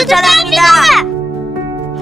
추천합니다.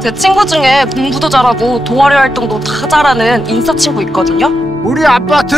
제 친구 중에 공부도 잘하고 동아리 활동도 다 잘하는 인싸 친구 있거든요. 우리 아파트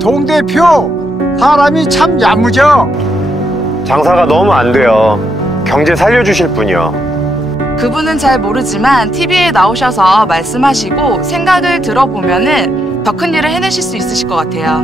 동대표 사람이 참 야무져. 장사가 너무 안 돼요. 경제 살려주실 분이요. 그분은 잘 모르지만 TV에 나오셔서 말씀하시고 생각을 들어보면 은 더 큰 일을 해내실 수 있으실 것 같아요.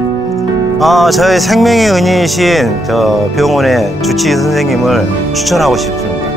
아, 저희 생명의 은인이신 저 병원의 주치의 선생님을 추천하고 싶습니다.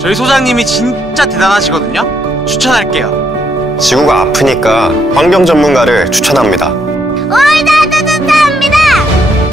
저희 소장님이 진짜 대단하시거든요. 추천할게요. 지구가 아프니까 환경 전문가를 추천합니다.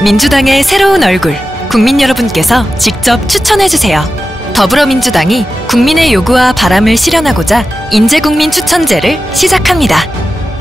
민주당의 새로운 얼굴, 국민 여러분께서 직접 추천해주세요. 더불어민주당이 국민의 요구와 바람을 실현하고자 인재국민 추천제를 시작합니다.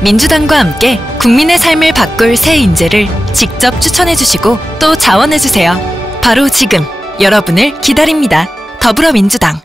민주당과 함께 국민의 삶을 바꿀 새 인재를 직접 추천해주시고 또 자원해주세요. 바로 지금 여러분을 기다립니다. 더불어민주당